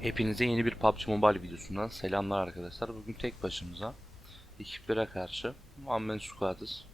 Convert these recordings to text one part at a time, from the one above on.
Hepinize yeni bir PUBG Mobile videosundan selamlar arkadaşlar. Bugün tek başımıza ekiplere karşı One Man Squad'ız.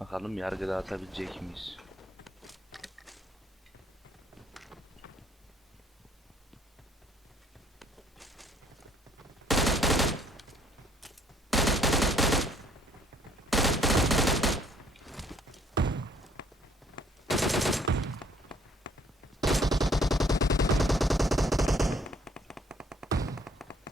Bakalım yargı dağıtabilecek miyiz?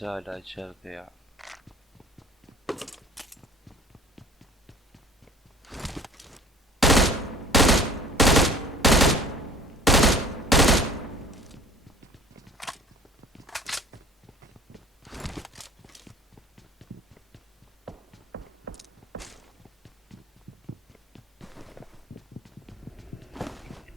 Birisi hala içeride ya.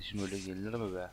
Kardeşim öyle gelinir mi be?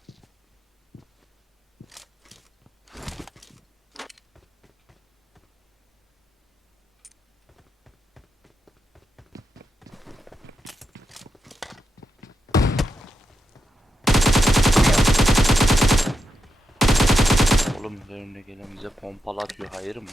Oğlum önüne gelen bize pompalı atıyor hayır mı?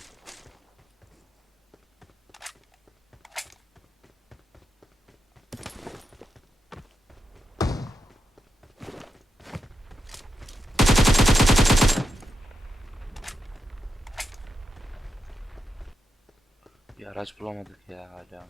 Araç bulamadık ya hala.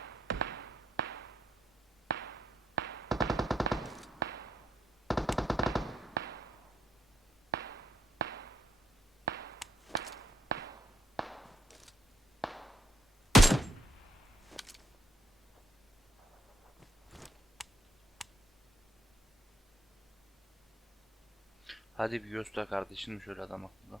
Hadi bir göster kardeşim şöyle adam akıllı.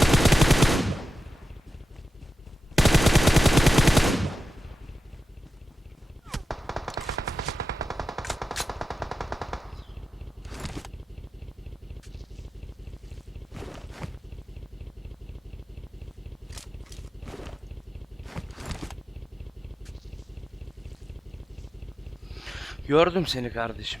Gördüm seni kardeşim.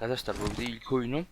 Arkadaşlar bu bir ilk oyunum.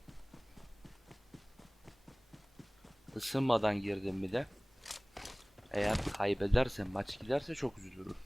Isınmadan girdim bir de. Eğer kaybedersem maç giderse çok üzülürüm.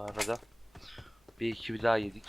Arada bir iki bir daha yedik.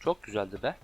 Çok güzeldi be.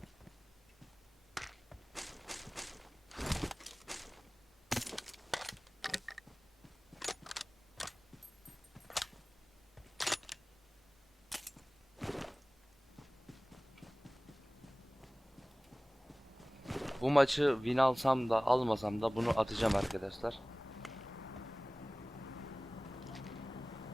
Bu maçı win alsam da almasam da bunu atacağım arkadaşlar.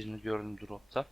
Birini gördüm dropta.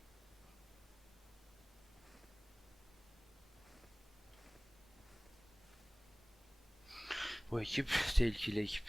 Bu ekip tehlikeli ekip.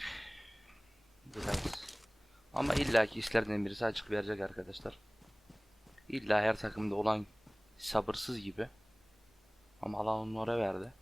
Biraz. Ama illaki işlerden birisi açık verecek arkadaşlar. İlla her takımda olan sabırsız gibi. Ama alan onlara verdi.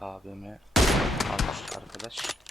AVM almış arkadaş.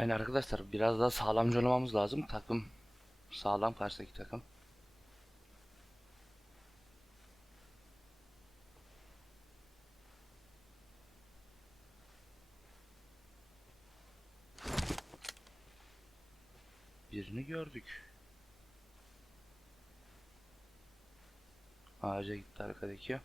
Yani arkadaşlar biraz daha sağlamcı olmamız lazım. Takım sağlam karşıdaki takım. Birini gördük. Ağaca gitti arkadaki.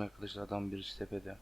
Bakın arkadaşlar adam birisi tepede.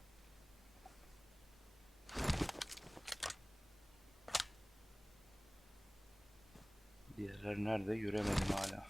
Diğerler nerede göremedim hala.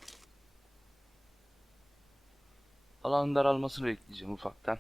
Alanın daralmasını bekleyeceğim ufaktan.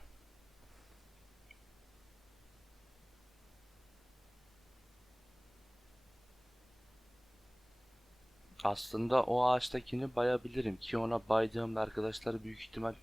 Aslında o ağaçtakini bayabilirim ki ona baydığımda arkadaşlar büyük ihtimal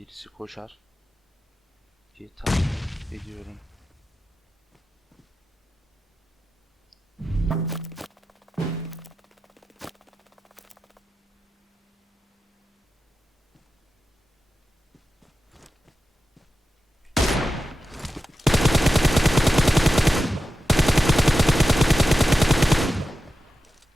birisi koşar diye tahmin ediyorum.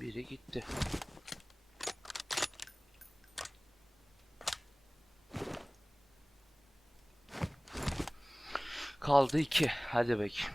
Biri gitti. Kaldı iki. Hadi bakayım.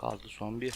Kaldı son bir.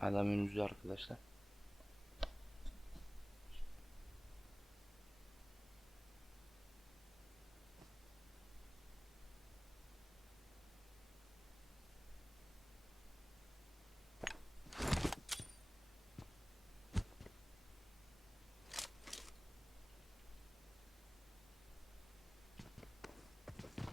Adam önümüzde arkadaşlar.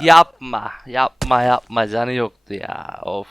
Yapma, yapma, yapma. Canı yoktu ya. Of.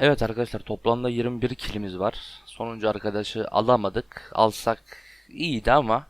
Evet arkadaşlar toplamda 21 kilimiz var. Sonuncu arkadaşı alamadık. Alsak iyiydi ama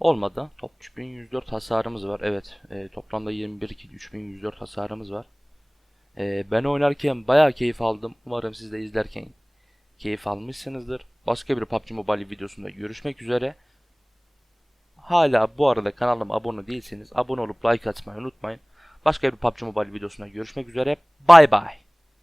olmadı. Top 3104 hasarımız var. Evet, e, toplamda 21 kill, 3104 hasarımız var. E, ben oynarken bayağı keyif aldım. Umarım siz de izlerken keyif almışsınızdır. Başka bir PUBG Mobile videosunda görüşmek üzere. Hala bu arada kanalıma abone değilseniz abone olup like atmayı unutmayın. Başka bir PUBG Mobile videosunda görüşmek üzere. Bay bay.